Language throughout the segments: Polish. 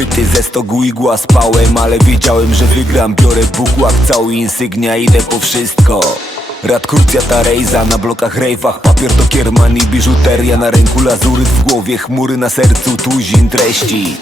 Byty ze stogu igła spałem Ale wiedziałem, że wygram. Biorę bukłak, cały insygnia, idę po wszystko. Rad krucjata rejza na blokach rejwach Papier do kierman i biżuteria Na ręku lazuryt w głowie, chmury na sercu Tuzin treści.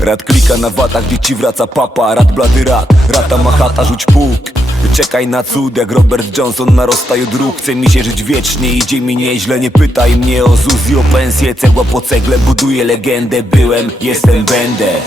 Rad klika na watach, gdzie ci wraca papa Rad blady rad, rata machata, rzuć puk Czekaj na cud, jak Robert Johnson na rozstaju dróg. Chce mi się żyć wiecznie, idzie mi nieźle. Nie pytaj mnie o ZUS o pensję. Cegła po cegle, buduję legendę. Byłem, jestem, będę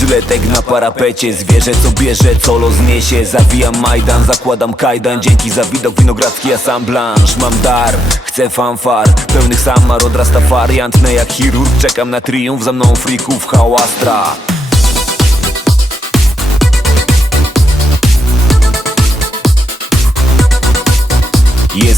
żyletek na parapecie. Zwierzę co bierze, co los niesie Zawijam majdan, zakładam kajdan. Dzięki za widok winogradzki asamblanż Mam dar, chcę fanfar. Pełnych samar od Rastafarian Tnę jak chirurg, czekam na triumf. Za mną frików hałastra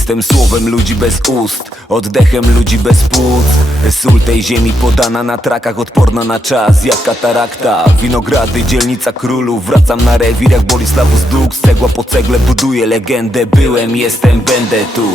Jestem słowem ludzi bez ust Oddechem ludzi bez płuc. Sól tej ziemi podana na trakach Odporna na czas jak katarakta. Winogrady, dzielnica królów Wracam na rewir jak Bolislavus Dux Cegła po cegle buduję legendę Byłem, jestem, będę tu